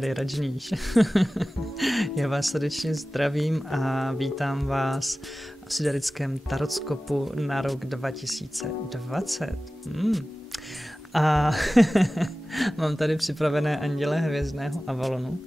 tady Rajníš. Já vás srdečně zdravím a vítám vás v Siderickém tarotskopu na rok 2020. Hmm. A mám tady připravené anděle hvězdného Avalonu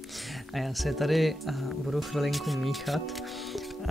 a já si tady budu chvilinku míchat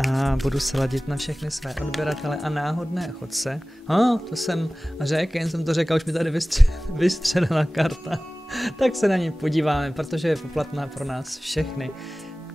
a budu se ladit na všechny své odběratele a náhodné chodce. Oh, to jsem řekl, jen jsem to řekl, už mi tady vystřelila karta. tak se na ní podíváme, protože je poplatná pro nás všechny.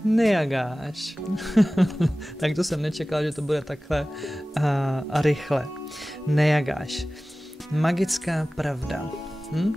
Nejagáš. tak to jsem nečekal, že to bude takhle a, a rychle. Nejagáš. Magická pravda. Hm?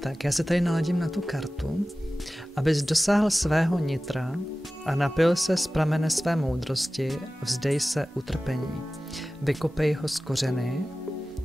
Tak já se tady naladím na tu kartu, abys dosáhl svého nitra a napil se z pramene své moudrosti, vzdej se utrpení. Vykopej ho z kořeny,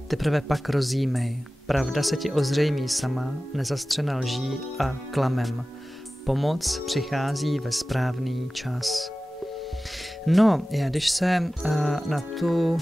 teprve pak rozjímej. Pravda se ti ozřejmí sama, nezastřena lží a klamem. Pomoc přichází ve správný čas. No, já když se na tu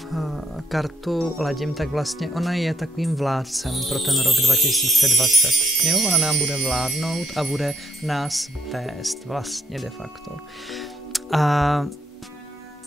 kartu ladím, tak vlastně ona je takovým vládcem pro ten rok 2020. Jo, ona nám bude vládnout a bude nás vést vlastně de facto. A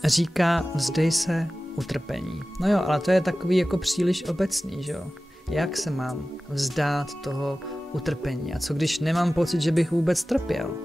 říká, vzdej se utrpení. No jo, ale to je takový jako příliš obecný, že jo jak se mám vzdát toho utrpení a co když nemám pocit, že bych vůbec trpěl.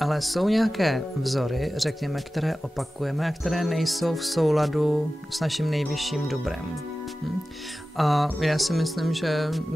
Ale jsou nějaké vzory, řekněme, které opakujeme a které nejsou v souladu s naším nejvyšším dobrem. Hm? A já si myslím, že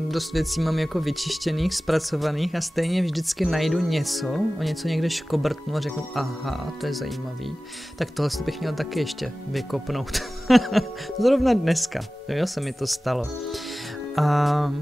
dost věcí mám jako vyčištěných, zpracovaných a stejně vždycky najdu něco, o něco někde škobrtnu a řeknu, aha, to je zajímavý, tak tohle bych měl taky ještě vykopnout. Zrovna dneska, jo, se mi to stalo a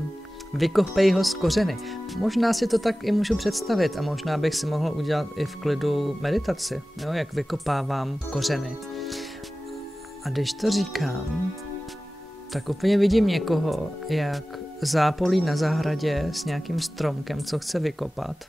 vykopej ho z kořeny. Možná si to tak i můžu představit a možná bych si mohl udělat i v klidu meditaci, jo, jak vykopávám kořeny. A když to říkám, tak úplně vidím někoho, jak zápolí na zahradě s nějakým stromkem, co chce vykopat.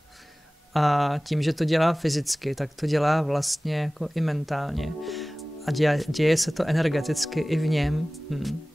A tím, že to dělá fyzicky, tak to dělá vlastně jako i mentálně. A děje, děje se to energeticky i v něm. Hm.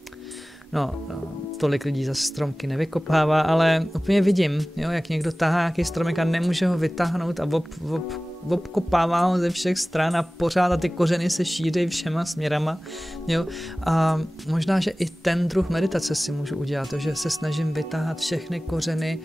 No, no, tolik lidí zase stromky nevykopává, ale úplně vidím, jo, jak někdo tahá nějaký stromek a nemůže ho vytáhnout a ob, ob, obkopává ho ze všech stran a pořád a ty kořeny se šíří všema směrama. Jo. A možná, že i ten druh meditace si můžu udělat, to, že se snažím vytáhat všechny kořeny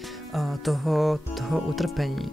toho, toho utrpení.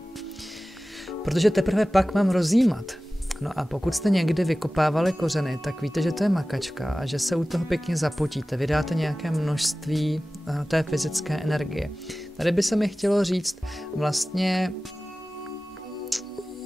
Protože teprve pak mám rozjímat. No a pokud jste někdy vykopávali kořeny, tak víte, že to je makačka a že se u toho pěkně zapotíte, vydáte nějaké množství uh, té fyzické energie. Tady by se mi chtělo říct, vlastně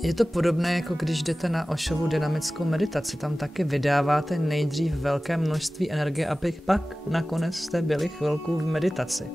je to podobné, jako když jdete na ošovu dynamickou meditaci. Tam taky vydáváte nejdřív velké množství energie, aby pak nakonec jste byli chvilku v meditaci.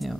Jo.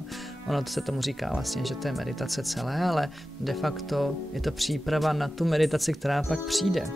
Ono to se tomu říká vlastně, že to je meditace celé, ale de facto je to příprava na tu meditaci, která pak přijde.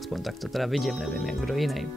Aspoň tak to teda vidím, nevím jak kdo jiný.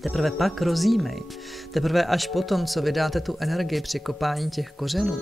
Teprve pak rozjímej. Teprve až potom, co vydáte tu energii při kopání těch kořenů.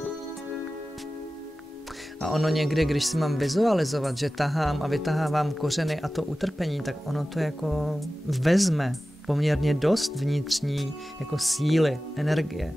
A ono někdy, když si mám vizualizovat, že tahám a vytahávám kořeny a to utrpení, tak ono to jako vezme poměrně dost vnitřní jako síly, energie.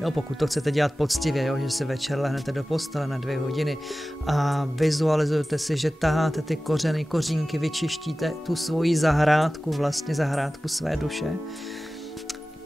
Jo, pokud to chcete dělat poctivě, jo, že si večer lehnete do postele na dvě hodiny a vizualizujete si, že taháte ty kořeny, kořínky, vyčištíte tu svoji zahrádku, vlastně zahrádku své duše,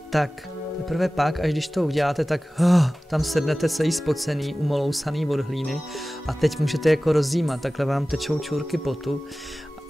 tak teprve pak, až když to uděláte, tak oh, tam sednete celý spocený, umolousaný od hlíny a teď můžete jako rozjímat, takhle vám tečou čůrky potu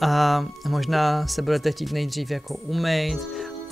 a možná se budete chtít nejdřív jako umýt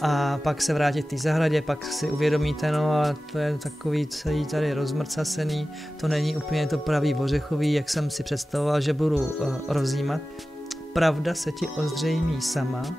a pak se vrátit k té zahradě, pak si uvědomíte, no a to je takový celý tady rozmrcasený, to není úplně to pravý ořechový, jak jsem si představoval, že budu uh, rozjímat. Pravda se ti ozřejmí sama,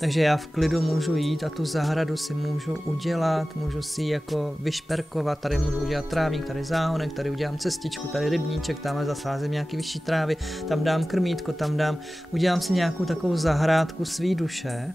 takže já v klidu můžu jít a tu zahradu si můžu udělat, můžu si jako vyšperkovat, tady můžu udělat trávník, tady záhonek, tady udělám cestičku, tady rybníček, tam zasázím nějaký vyšší trávy, tam dám krmítko, tam dám, udělám si nějakou takovou zahrádku svý duše,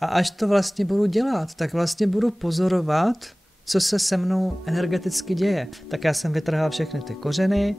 a až to vlastně budu dělat, tak vlastně budu pozorovat, co se se mnou energeticky děje. Tak já jsem vytrhal všechny ty kořeny,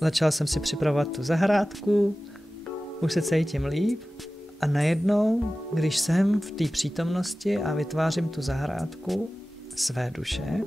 začal jsem si připravovat tu zahrádku, už se cítím líp a najednou, když jsem v té přítomnosti a vytvářím tu zahrádku své duše,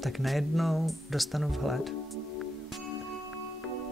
tak najednou dostanu vhled.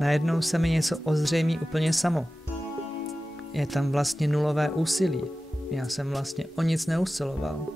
Najednou se mi něco ozřejmí úplně samo. Je tam vlastně nulové úsilí. Já jsem vlastně o nic neusiloval.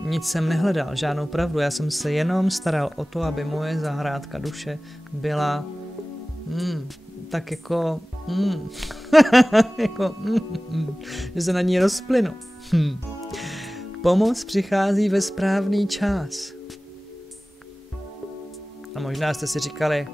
Nic jsem nehledal, žádnou pravdu. Já jsem se jenom staral o to, aby moje zahrádka duše byla hmm, tak jako, hmm, jako hmm, že se na ní rozplynu. Hmm. Pomoc přichází ve správný čas. A možná jste si říkali,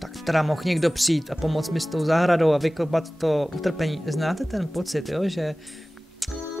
tak teda mohl někdo přijít a pomoct mi s tou zahradou a vykopat to utrpení. Znáte ten pocit, jo, že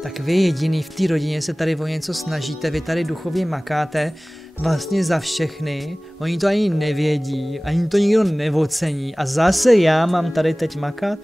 tak vy jediný v té rodině se tady o něco snažíte, vy tady duchově makáte vlastně za všechny, oni to ani nevědí, ani to nikdo nevocení a zase já mám tady teď makat.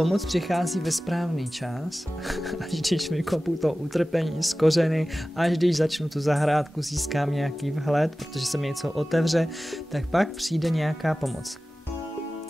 Pomoc přichází ve správný čas, až když mi kopu to utrpení z kořeny, až když začnu tu zahrádku, získám nějaký vhled, protože se mi něco otevře, tak pak přijde nějaká pomoc.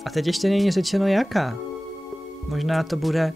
A teď ještě není řečeno jaká. Možná to bude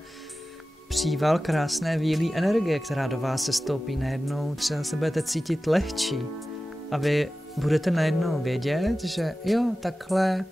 příval krásné výlí energie, která do vás se stoupí najednou, třeba se budete cítit lehčí a vy budete najednou vědět, že jo, takhle,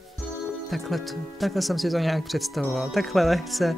takhle, to, takhle jsem si to nějak představoval, takhle lehce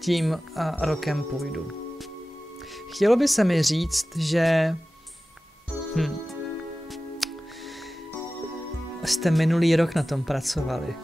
tím a rokem půjdu. Chtělo by se mi říct, že hm, jste minulý rok na tom pracovali.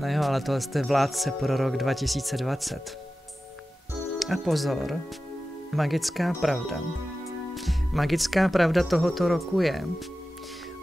No jo, ale to jste vládce pro rok 2020. A pozor, magická pravda. Magická pravda tohoto roku je,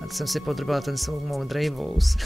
a jsem si podrobila ten svou moudrý vůz,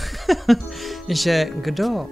že kdo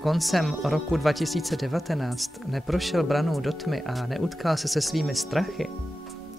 koncem roku 2019 neprošel branou do tmy a neutkal se se svými strachy,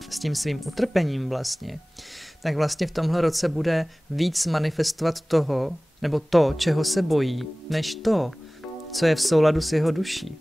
s tím svým utrpením vlastně, tak vlastně v tomhle roce bude víc manifestovat toho, nebo to, čeho se bojí, než to, co je v souladu s jeho duší.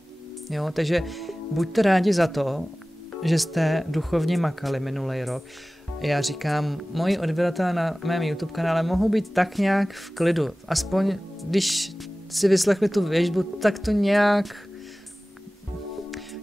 Jo, takže buďte rádi za to, že jste duchovně makali minulý rok. Já říkám, moji odběratelé na mém YouTube kanále mohou být tak nějak v klidu. Aspoň když si vyslechli tu věžbu, tak to nějak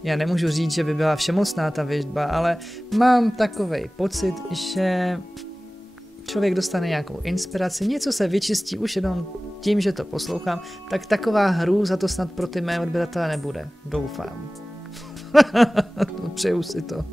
já nemůžu říct, že by byla všemocná ta věžba, ale mám takový pocit, že člověk dostane nějakou inspiraci, něco se vyčistí už jenom tím, že to poslouchám, tak taková hru za to snad pro ty mé odběratele nebude. Doufám. Přeju si to.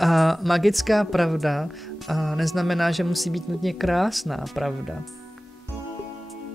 A magická pravda a neznamená, že musí být nutně krásná pravda.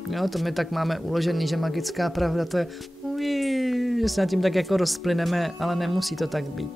Jo, to my tak máme uložený, že magická pravda to je, ují, že se nad tím tak jako rozplyneme, ale nemusí to tak být.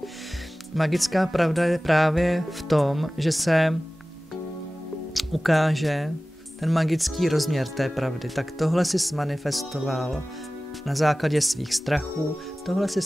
Magická pravda je právě v tom, že se ukáže ten magický rozměr té pravdy. Tak tohle si smanifestoval na základě svých strachů, tohle si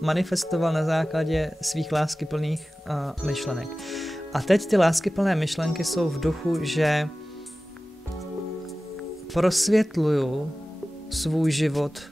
manifestoval na základě svých láskyplných uh, myšlenek. A teď ty láskyplné myšlenky jsou v duchu, že prosvětluju svůj život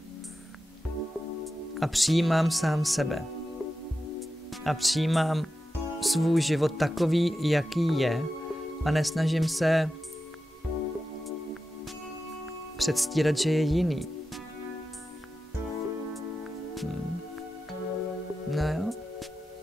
a přijímám sám sebe. A přijímám svůj život takový, jaký je a nesnažím se předstírat, že je jiný.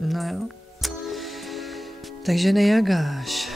No jo. Takže nejagáš.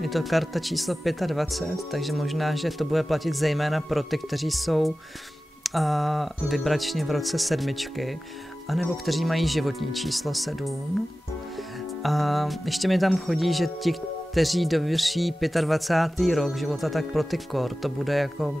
Je to karta číslo 25, takže možná, že to bude platit zejména pro ty, kteří jsou a, vybračně v roce sedmičky, anebo kteří mají životní číslo 7. A ještě mi tam chodí, že ti, kteří dovrší 25. rok života, tak pro ty kor to bude jako...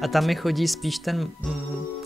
A tam mi chodí spíš ten mm,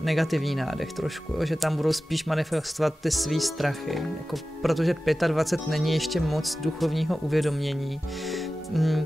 negativní nádech trošku, jo? že tam budou spíš manifestovat ty svý strachy, jako, protože 25 není ještě moc duchovního uvědomění. Mm,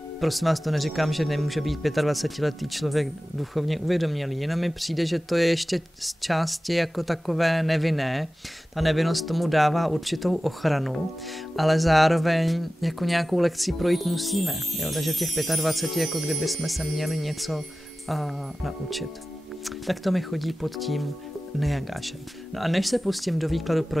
prosím vás, to neříkám, že nemůže být 25-letý člověk duchovně uvědomělý, jenom mi přijde, že to je ještě z části jako takové nevinné. Ta nevinnost tomu dává určitou ochranu, ale zároveň jako nějakou lekcí projít musíme. Jo? Takže v těch 25 jako kdyby jsme se měli něco a, naučit tak to mi chodí pod tím nejagášem. No a než se pustím do výkladu pro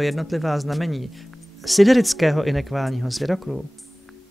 jednotlivá znamení siderického inekválního zvěrokruhu,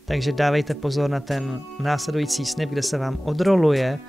takže dávejte pozor na ten následující snip, kde se vám odroluje,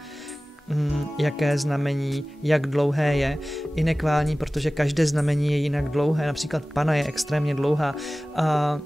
mm, jaké znamení, jak dlouhé je inekvální, protože každé znamení je jinak dlouhé, například pana je extrémně dlouhá a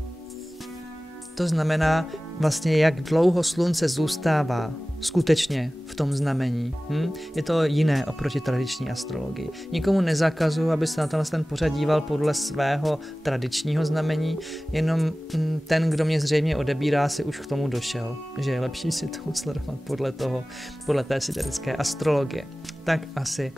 to znamená vlastně, jak dlouho slunce zůstává skutečně v tom znamení. Hm? Je to jiné oproti tradiční astrologii. Nikomu nezakazuju, aby se na tenhle ten pořad díval podle svého tradičního znamení, jenom hm, ten, kdo mě zřejmě odebírá, si už k tomu došel, že je lepší si to sledovat podle toho, podle té siderické astrologie. Tak asi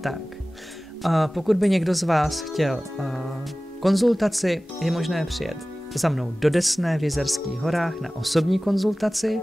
tak. A pokud by někdo z vás chtěl konzultaci, je možné přijet za mnou do Desné v Jezerských horách na osobní konzultaci.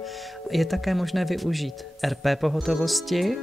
Je také možné využít RP pohotovosti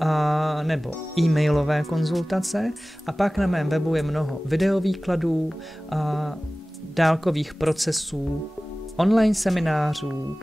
a, nebo e-mailové konzultace a pak na mém webu je mnoho videovýkladů, a, dálkových procesů, online seminářů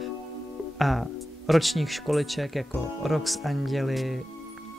a ročních školiček jako Rok s Anděli,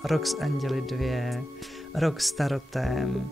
Rok s Anděli 2, Rok s Tarotem,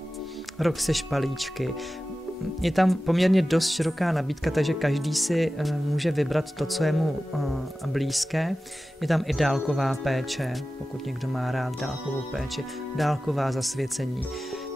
se špalíčky je tam poměrně dost široká nabídka, takže každý si uh, může vybrat to, co je mu uh, blízké. Je tam i dálková péče, pokud někdo má rád dálkovou péči, dálková zasvěcení.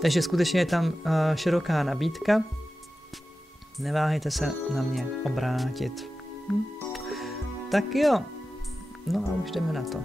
Takže skutečně je tam uh, široká nabídka. Neváhejte se na mě obrátit. Hm? Tak jo, no a už jdeme na to.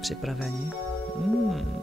Připraveni? Hmm.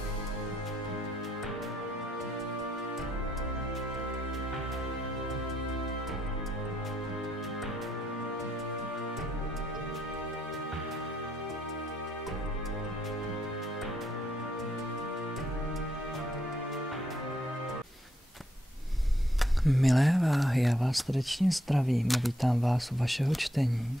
Milé váhy, já vás srdečně zdravím a vítám vás u vašeho čtení.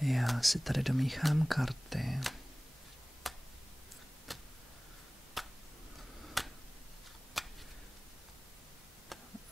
Já si tady domíchám karty.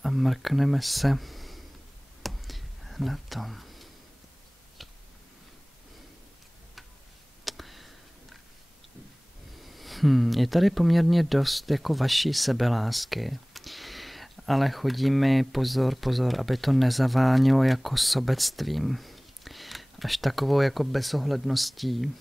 A mrkneme se na tom. Hmm, je tady poměrně dost jako vaší sebelásky ale chodí mi pozor, pozor, aby to nezavánělo jako sobectvím. Až takovou jako bezohledností,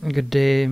kdy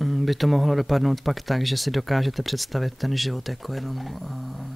mm, by to mohlo dopadnout pak tak, že si dokážete představit ten život jako jenom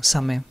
sami.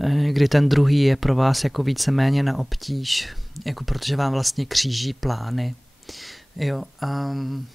Eh, kdy ten druhý je pro vás jako víceméně na obtíž, jako protože vám vlastně kříží plány. Jo, um,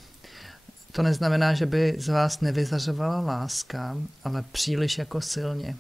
to neznamená, že by z vás nevyzařovala láska, ale příliš jako silně.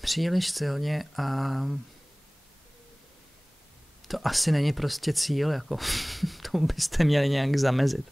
Příliš silně a to asi není prostě cíl, jako tomu byste měli nějak zamezit.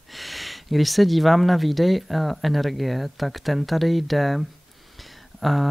Když se dívám na výdej uh, energie, tak ten tady jde uh,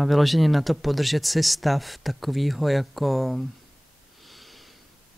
vyloženě na to podržet si stav takového jako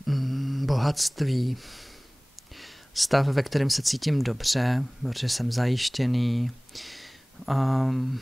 mm, bohatství, stav, ve kterém se cítím dobře, protože jsem zajištěný. Um,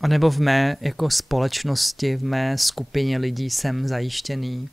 a nebo v mé jako společnosti, v mé skupině lidí jsem zajištěný.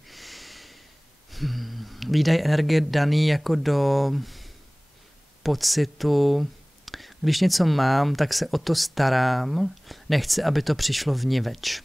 Hmm. Výdaj energie daný jako do pocitu, když něco mám, tak se o to starám, nechci, aby to přišlo v niveč.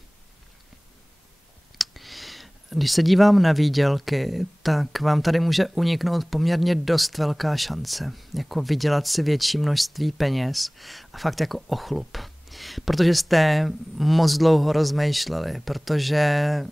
Když se dívám na výdělky, tak vám tady může uniknout poměrně dost velká šance, jako vydělat si větší množství peněz a fakt jako ochlup. Protože jste moc dlouho rozmýšleli, protože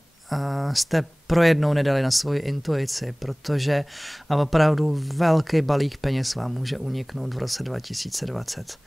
jste pro jednou nedali na svoji intuici, protože a opravdu velký balík peněz vám může uniknout v roce 2020.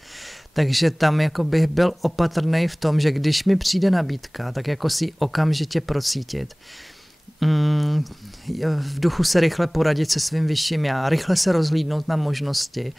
Takže tam jako bych byl opatrný v tom, že když mi přijde nabídka, tak jako si okamžitě procítit, mm, v duchu se rychle poradit se svým vyšším já, rychle se rozhlídnout na možnosti,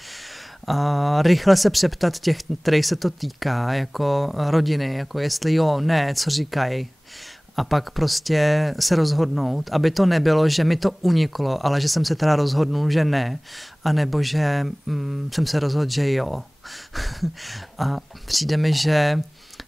a rychle se přeptat těch, kterých se to týká, jako rodiny, jako jestli jo, ne, co říkají, a pak prostě se rozhodnout, aby to nebylo, že mi to uniklo, ale že jsem se teda rozhodnul, že ne, anebo že mm, jsem se rozhodl, že jo. a přijde mi, že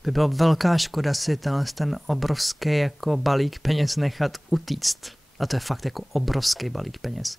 by bylo velká škoda si tenhle ten obrovský jako balík peněz nechat utíct. A to je fakt jako obrovský balík peněz.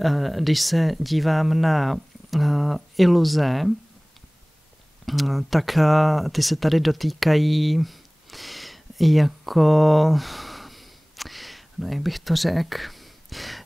Eh, když se dívám na eh, iluze, eh, tak ty se tady dotýkají jako, no jak bych to řekl,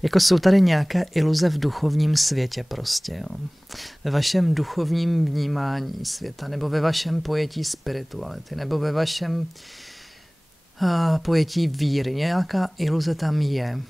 jako jsou tady nějaké iluze v duchovním světě prostě, jo. Ve vašem duchovním vnímání světa, nebo ve vašem pojetí spirituality, nebo ve vašem uh, pojetí víry. Nějaká iluze tam je.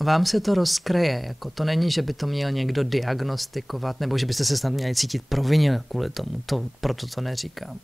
Vám se to rozkreje, jako to není, že by to měl někdo diagnostikovat, nebo že byste se snad měli cítit provinil kvůli tomu, to, proto to neříkám.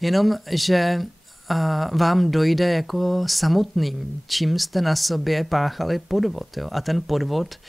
Jenom, že a vám dojde jako samotným, čím jste na sobě páchali podvod. Jo? A ten podvod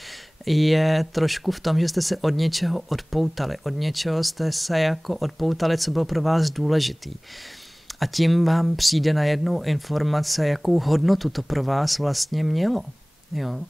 je trošku v tom, že jste se od něčeho odpoutali. Od něčeho jste se jako odpoutali, co bylo pro vás důležitý. A tím vám přijde na jednou informace, jakou hodnotu to pro vás vlastně mělo. Jo?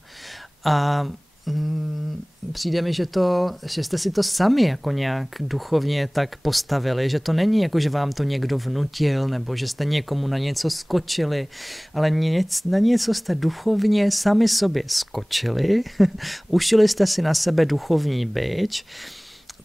A mm, přijde mi, že, to, že jste si to sami jako nějak duchovně tak postavili, že to není jako, že vám to někdo vnutil, nebo že jste někomu na něco skočili, ale něc, na něco jste duchovně sami sobě skočili, ušili jste si na sebe duchovní byč,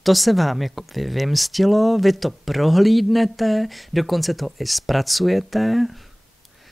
to se vám jako vymstilo, vy to prohlídnete, dokonce to i zpracujete,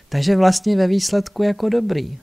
takže vlastně ve výsledku jako dobrý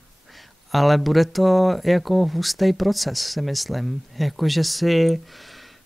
ale bude to jako hustý proces, si myslím. Jakože si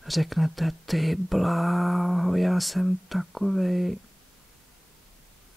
řeknete, ty bláho, já jsem takový.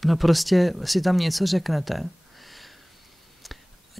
No prostě si tam něco řeknete,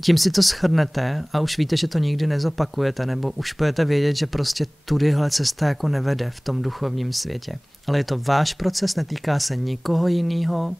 tím si to schrnete a už víte, že to nikdy nezopakujete, nebo už budete vědět, že prostě tudyhle cesta jako nevede v tom duchovním světě. Ale je to váš proces, netýká se nikoho jiného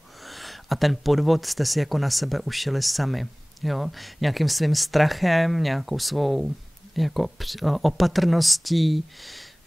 a ten podvod jste si jako na sebe ušili sami jo, nějakým svým strachem, nějakou svou jako opatrností,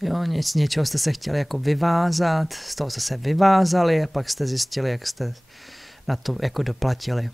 jo, něč, něčeho jste se chtěli jako vyvázat, z toho jste se vyvázali a pak jste zjistili, jak jste na to jako doplatili.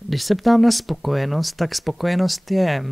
Když se ptám na spokojenost, tak spokojenost je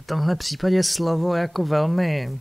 v tomhle případě slovo jako velmi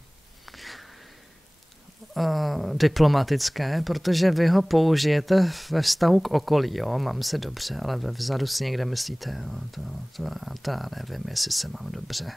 uh, diplomatické, protože vy ho použijete ve vztahu k okolí, jo, mám se dobře, ale ve vzadu si někde myslíte, jo, to, to, to já nevím, jestli se mám dobře.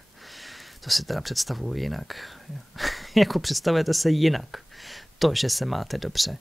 To si teda představuji jinak. jako představujete se jinak to, že se máte dobře.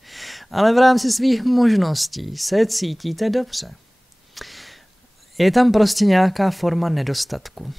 Ale v rámci svých možností se cítíte dobře. Je tam prostě nějaká forma nedostatku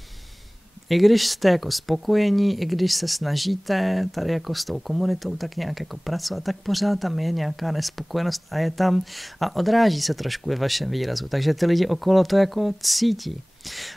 i když jste jako spokojení, i když se snažíte tady jako s tou komunitou tak nějak jako pracovat, tak pořád tam je nějaká nespokojenost a je tam a odráží se trošku ve vašem výrazu. Takže ty lidi okolo to jako cítí.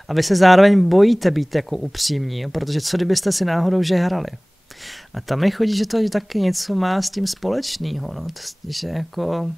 A vy se zároveň bojíte být jako upřímní, protože co kdybyste si náhodou že hrali? A tam mi chodí, že to taky něco má s tím společného, no? že jako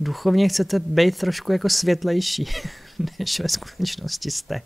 duchovně chcete být trošku jako světlejší, než ve skutečnosti jste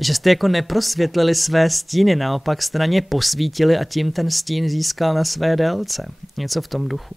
že jste jako neprosvětlili své stíny, naopak jste na ně posvítili a tím ten stín získal na své délce. Něco v tom duchu.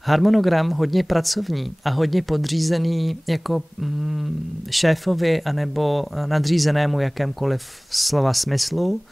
Harmonogram hodně pracovní a hodně podřízený jako mm, šéfovi anebo nadřízenému jakémkoliv slova smyslu.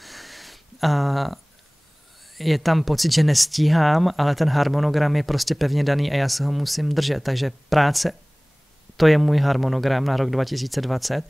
A je tam pocit, že nestíhám, ale ten harmonogram je prostě pevně daný a já se ho musím držet. Takže práce, to je můj harmonogram na rok 2020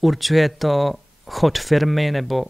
určuje to chod firmy nebo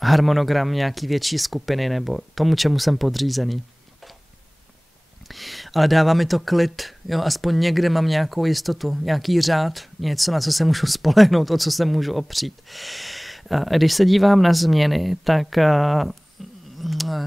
harmonogram nějaký větší skupiny nebo tomu, čemu jsem podřízený. Ale dává mi to klid, jo, aspoň někde mám nějakou jistotu, nějaký řád, něco, na co se můžu spolehnout, o co se můžu opřít. A když se dívám na změny, tak a,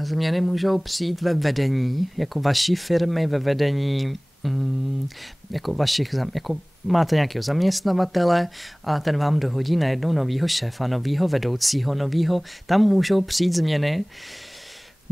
změny můžou přijít ve vedení, jako vaší firmy, ve vedení mm, jako vašich, jako máte nějakého zaměstnavatele a ten vám dohodí najednou novýho šéfa, novýho vedoucího, novýho, tam můžou přijít změny,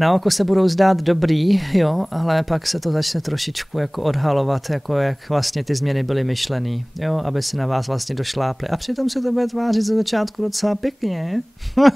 na oko se budou zdát dobrý, jo, ale pak se to začne trošičku jako odhalovat, jako jak vlastně ty změny byly myšlený, jo, aby se na vás vlastně došláply. A přitom se to bude tvářit za začátku docela pěkně,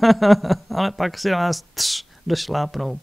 ale pak si na vás tř, došlápnou.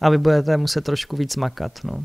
A vy budete muset trošku víc makat, no.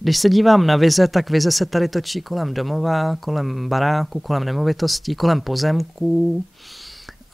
Když se dívám na vize, tak vize se tady točí kolem domova, kolem baráku, kolem nemovitostí, kolem pozemků,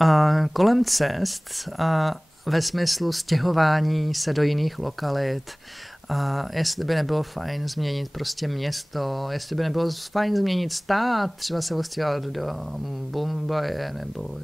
a kolem cest a, ve smyslu stěhování se do jiných lokalit, a jestli by nebylo fajn změnit prostě město, jestli by nebylo fajn změnit stát, třeba se ostěhovat do Bombaje nebo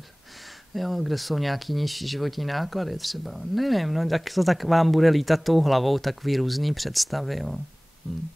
jo, kde jsou nějaký nižší životní náklady třeba. Nevím, no tak to tak vám bude lítat tou hlavou takový různý představy. Jo. Hm.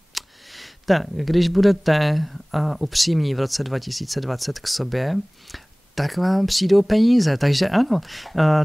Tak, když budete upřímní v roce 2020 k sobě, tak vám přijdou peníze. Takže ano,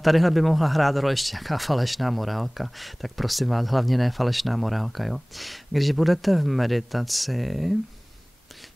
tadyhle by mohla hrát roli ještě nějaká falešná morálka. Tak prosím vás, hlavně ne falešná morálka. Jo? Když budete v meditaci,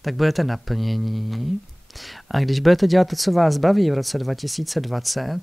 tak budete naplnění. A když budete dělat to, co vás baví v roce 2020,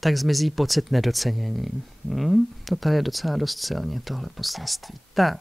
tak zmizí pocit nedocenění. Hm? To tady je docela dost silně, tohle poselství. Tak.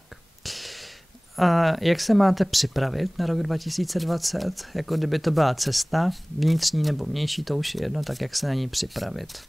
A jak se máte připravit na rok 2020? Jako kdyby to byla cesta, vnitřní nebo vnější, to už je jedno, tak jak se na ní připravit?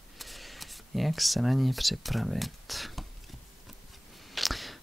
Jak se na ní připravit?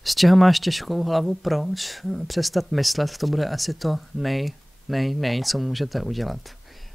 Z čeho máš těžkou hlavu? Proč? Přestat myslet, to bude asi to nej, nej, nej, co můžete udělat.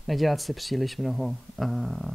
Nedělat si příliš mnoho uh,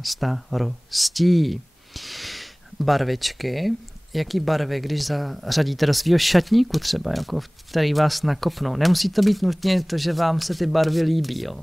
starostí. Barvičky jaký barvy, když zařadíte do svého šatníku třeba, jako, který vás nakopnou. Nemusí to být nutně to, že vám se ty barvy líbí. Jo.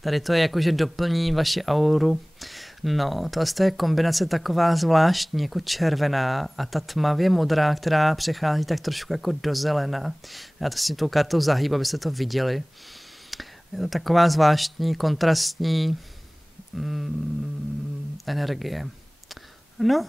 Tady to je jako, že doplní vaši auru. No, to je kombinace taková zvláštní, jako červená a ta tmavě modrá, která přechází tak trošku jako do zelena. Já to s tím tou kartou zahýbu, abyste to viděli. Je to taková zvláštní, kontrastní mm, energie. No,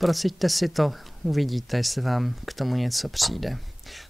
Prociťte si to, uvidíte, jestli vám k tomu něco přijde.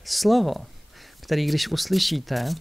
Slovo, který když uslyšíte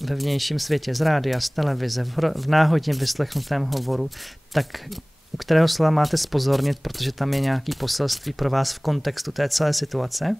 ve vnějším světě z rádia, z televize, v, v náhodně vyslechnutém hovoru, tak u kterého slova máte spozornit, protože tam je nějaký poselství pro vás v kontextu té celé situace.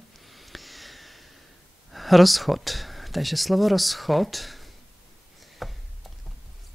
Rozchod. Takže slovo rozchod.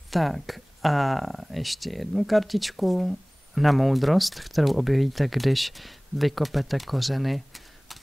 Tak a ještě jednu kartičku na moudrost, kterou objevíte, když vykopete kořeny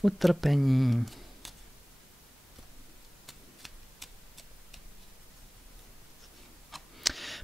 utrpení.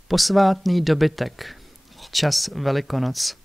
Posvátný dobytek, čas Velikonoc.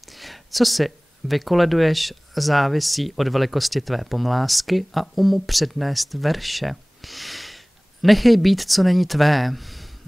Co si vykoleduješ, závisí od velikosti tvé pomlásky a umu přednést verše. Nechej být, co není tvé.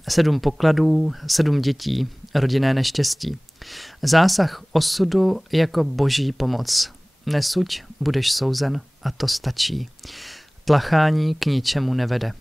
Sedm pokladů, sedm dětí, rodinné neštěstí. Zásah osudu jako boží pomoc. Nesuď, budeš souzen a to stačí. Tlachání k ničemu nevede.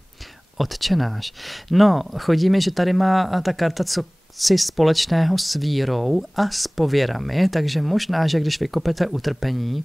Odčenáš. No, chodí mi, že tady má ta karta co si společného s vírou a s pověrami, takže možná, že když vykopete utrpení,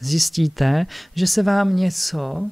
zjistíte, že se vám něco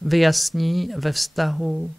vyjasní ve vztahu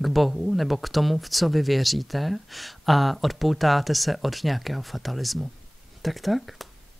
k Bohu nebo k tomu, v co vy věříte a odpoutáte se od nějakého fatalismu. Tak tak.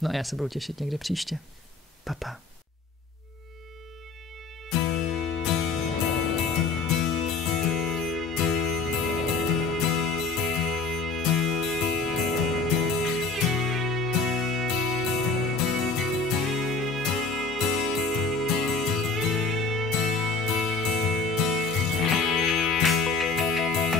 No a já se budu těšit někdy příště. Papa.